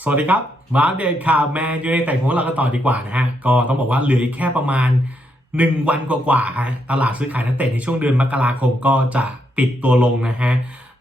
สวัสดีครับ มาอัปเดตข่าวแมนยูในแต่ของเรากันต่อดีกว่านะฮะ ก็ต้องบอกว่าเหลืออีกแค่ประมาณ 1 วันกว่าๆฮะ ตลาดซื้อขายนักเตะในช่วงเดือนมกราคมก็จะปิดตัวลงนะฮะ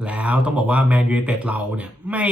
แล้วต้องบอกว่าแมนยูไนเต็ดเราเนี่ยไม่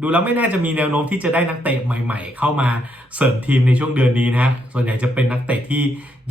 ดูแล้วไม่น่าจะมีแนวโน้มที่จะได้นักเตะใหม่ ๆ เข้ามาเสริมทีมในช่วงเดือนนี้นะฮะส่วนใหญ่จะเป็นนักเตะที่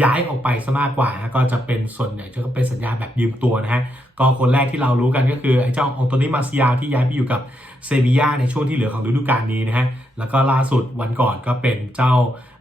ย้ายออกไปซะมากกว่านะก็จะเป็นส่วนใหญ่จะเป็นสัญญาแบบยืมตัวนะฮะก็คนแรกที่เรารู้กันก็คือไอ้เจ้าองโตนีมาซิยาที่ย้ายไปอยู่กับเซบียาในช่วงที่เหลือของฤดูกาลนี้นะฮะแล้วก็ล่าสุดวันก่อนก็เป็นเจ้า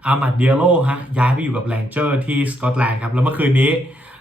อามัดเดียโลฮะย้ายไปอยู่กับแรงเจอร์ที่สกอตแลนด์ครับแล้วเมื่อคืนนี้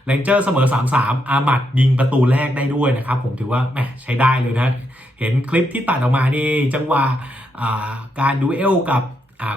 แรงเจอร์เสมอ 3-3 อามัดยิงประตูแรกได้ด้วยนะครับผมถือว่าแหมใช้ได้เลยนะ เห็นคลิปที่ตัดออกมานี่จังหวะการดูเอลกับ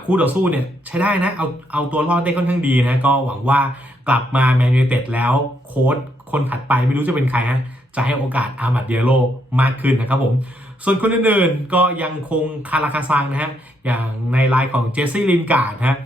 คู่ต่อสู้เนี่ยใช้ได้นะเอาเอาตัวรอดได้ค่อนข้างดีนะ ก็หวังว่ากลับมาแมนยูเต็ดแล้วโค้ชคนถัดไปไม่รู้จะเป็นใครฮะจะให้โอกาสอามัดเดียโลมากขึ้นนะครับผมส่วนคนอื่นๆก็ยังคงคาราคาซังนะฮะ อย่างในไลน์ของเจสซี่ลินการ์ดนะฮะ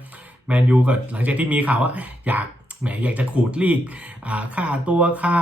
แมนยูก็หลังจากที่มีข่าวว่าอยาก แหมอยากจะขูดรีดค่าตัวค่า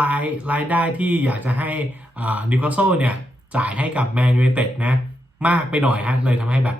รายรายได้ที่อยากจะให้นิวคาสเซิลเนี่ยจ่ายให้กับแมนยูไนเต็ดนะมากไปหน่อยฮะเลยทำให้แบบ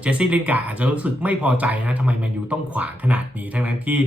เจสซี่ลินการ์อาจจะรู้สึกไม่พอใจนะทำไมแมนยูต้องขวางขนาดนี้ ทั้งนั้นที่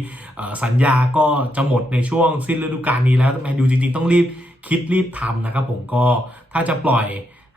สัญญาก็จะหมดในช่วงสิ้นฤดูกาลนี้แล้วแมนยูจริงๆ ต้องรีบคิดรีบทำนะครับผมก็ถ้าจะปล่อย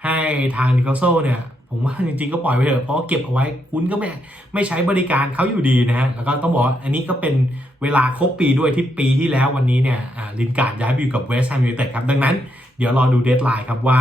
ให้ทางนิวคาสเซิลเนี่ย ผมว่าจริงๆก็ปล่อยไปเถอะเพราะเก็บเอาไว้คุณก็ไม่ไม่ใช้บริการเขาอยู่ดีนะฮะแล้วก็ต้องบอกว่าอันนี้ก็เป็นเวลาครบปีด้วยที่ปีที่แล้ววันนี้เนี่ยลินการ์ดย้ายไปอยู่กับเวสต์แฮมยูไนเต็ดครับดังนั้นเดี๋ยวรอดูเดทไลน์ครับว่า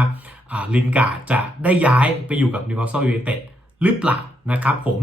ลินการ์ดจะได้ย้ายไปอยู่กับนิวคาสเซิลยูไนเต็ดหรือเปล่านะครับผม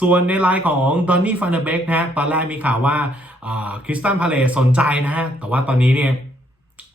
ส่วนในไลน์ของดอนนี่ฟานเดเบกนะฮะตอนแรกมีข่าวว่าคริสตันพาเลสนใจนะฮะแต่ว่าตอนนี้เนี่ย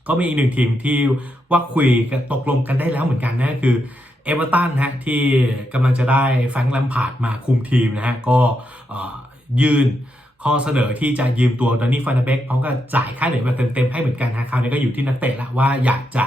ก็มีอีกหนึ่งทีมที่ว่าคุยกันตกลงกันได้แล้วเหมือนกันนะคือ เอเวอร์ตันนะฮะที่กำลังจะได้แฟรงค์แลมพาร์ดมาคุมทีมนะฮะก็ยื่นข้อเสนอที่จะยืมตัวดอนนี่ฟานเบกพร้อมกับจ่ายค่าเหนื่อยแบบเต็มๆให้เหมือนกันนะคราวนี้ก็อยู่ที่นักเตะละว่าอยากจะ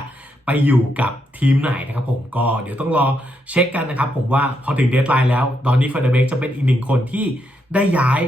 ไปอยู่กับทีมไหนนะครับผมก็เดี๋ยวต้องรอเช็คกันนะครับผมว่าพอถึงเดทไลน์แล้วดอนนี่ฟานเบกจะเป็นอีกหนึ่งคนที่ได้ย้าย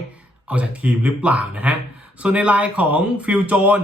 ออกจากทีมหรือเปล่านะฮะส่วนในไลน์ของฟิลโจน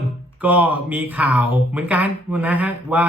ก็มีข่าวเหมือนกันนะฮะว่า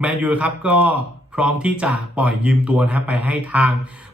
แมนยูครับก็ พร้อมที่จะปล่อยยืมตัวนะฮะไปให้ทาง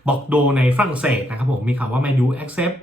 บอกโดในฝรั่งเศสนะครับผมมีข่าวว่าแมนยู accept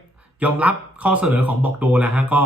ยอมรับข้อเสนอของบอกโดแล้วฮะก็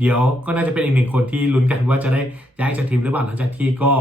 เดี๋ยวก็น่าจะเป็นอีกหนึ่งคนที่ลุ้นกันว่าจะได้ย้ายจากทีมหรือเปล่าหลังจากที่ก็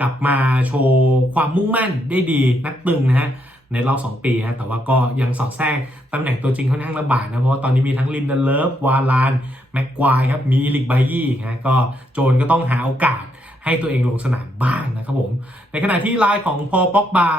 กลับมาโชว์ความมุ่งมั่นได้ดีนักตึงนะฮะ ในรอบ 2 ปีฮะแต่ว่าก็ยังสอดแทรกตำแหน่งตัวจริงค่อนข้างลำบากนะ เพราะว่าตอนนี้มีทั้งลินเดเลฟวาลาน แม็กควายครับ มีลิกไบยี่นะก็โจนก็ต้องหาโอกาสให้ตัวเองลงสนามบ้างนะครับผม ในขณะที่ลน์ของพอป็อกบา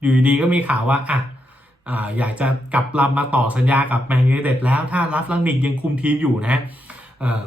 อยู่ดีก็มีข่าวว่าอะอยากจะกลับลำมาต่อสัญญากับแมนยูไนเต็ดแล้วถ้ารัฟลังนิกยังคุมทีมอยู่นะ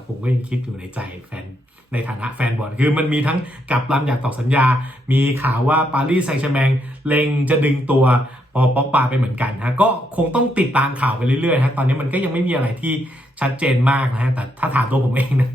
ผมก็ยังคิดอยู่ในใจแฟน ในฐานะแฟนบอลคือมันมีทั้งกับลำอยากต่อสัญญา มีข่าวว่าปารีสแซงต์แชร์แมงเล็งจะดึงตัวปอป็อกบาไปเหมือนกันฮะก็คงต้องติดตามข่าวไปเรื่อยๆฮะตอนนี้มันก็ยังไม่มีอะไรที่ชัดเจนมากนะฮะแต่ถ้าถามตัวผมเองนะ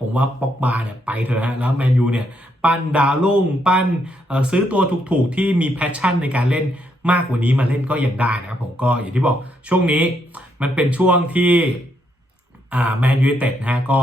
ผมว่าป็อกบาเนี่ยไปเถอะฮะแล้วแมนยูเนี่ยปั้นดาวลุ่งปั้นซื้อตัวถูกๆ ที่มีแพชชั่นในการเล่นมากกว่านี้มาเล่นก็ยังได้นะครับผมก็อย่างที่บอกช่วงนี้มันเป็นช่วงที่ แมนยูไนเต็ดนะฮะก็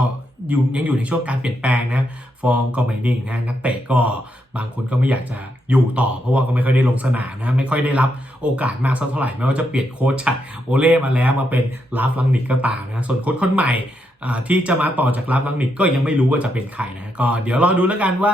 อยู่ยังอยู่ในช่วงการเปลี่ยนแปลงนะฟอร์มก็ไม่นิ่งนะนักเตะก็บางคนก็ไม่อยากจะอยู่ต่อ เพราะว่าก็ไม่ค่อยได้ลงสนามนะไม่ค่อยได้รับโอกาสมากสักเท่าไหร่ไม่ว่าจะเปลี่ยนโค้ชจากโอเล่มาแล้วมาเป็นลาฟลังนิกก็ตามนะส่วนโค้ชคนใหม่ที่จะมาต่อจากรับลังนิกก็ยังไม่รู้ว่าจะเป็นใครนะก็เดี๋ยวรอดูแล้วกันว่า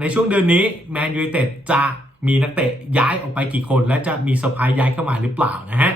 ในช่วงเดือนนี้แมนยูไนเต็ดจะมีนักเตะย้ายออกไปกี่คน และจะมีสปายย้ายเข้ามาหรือเปล่านะฮะ